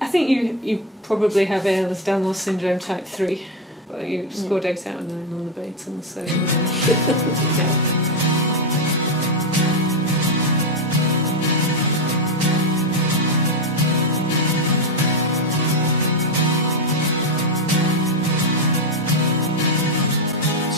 I think you you probably have Ehlers-Danlos syndrome type three. Well, you mm. scored eight out of nine on the Beighton, so uh, yeah.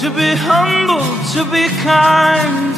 to be humble, to be kind.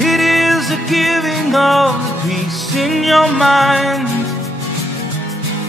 It is a giving of the peace in your mind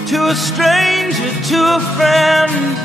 to a stranger, to a friend.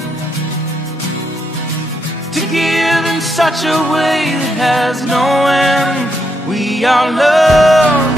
To give in such a way that has no end. We are love,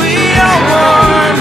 we are one.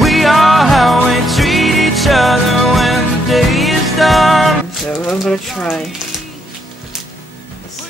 We are how we treat each other when the day is done. So I'm gonna try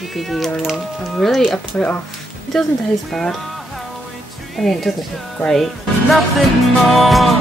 CBD oil. I really I put it off. It doesn't taste bad. I mean it doesn't taste great. nothing more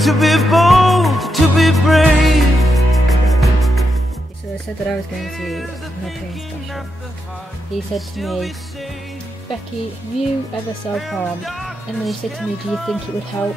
to be bold, to be brave. So I said that I was going to my pain special. He said to me, Becky, have you ever self harmed? And then he said to me, Do you think it would help?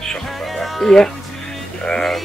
shock about that. Yeah. Um,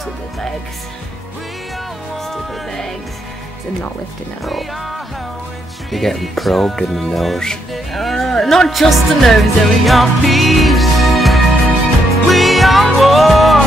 Stupid legs. Stupid legs. They're not lifting at all. You're getting probed in the nose. Uh, not just the nose, though. We are peace, we are war,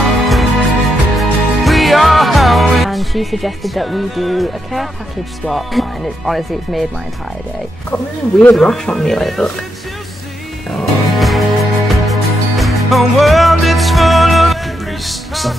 we are how we And she suggested that we do a care package swap, and it, honestly, it's made my entire day. Got a really weird rash on me, like, look. a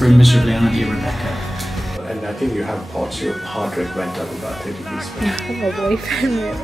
suffering miserably, aren't you, Rebecca? and I think you have POTS, your heart rate went up about 30 beats per minute. My boyfriend, really.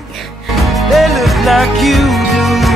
they look like you do.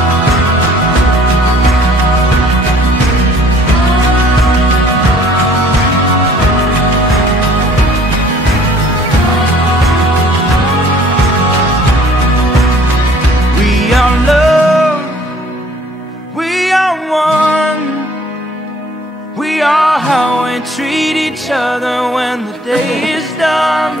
We are how we treat each other when the day is done.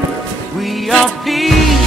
We are peace,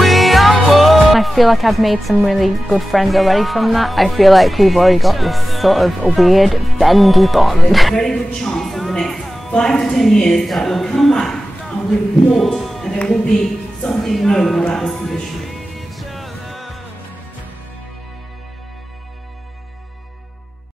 we are war. I feel like I've made some really good friends already from that. I feel like we've already got this sort of weird bendy bond. very good chance in the next five to ten years that we'll come back and report and there will be something known about this condition.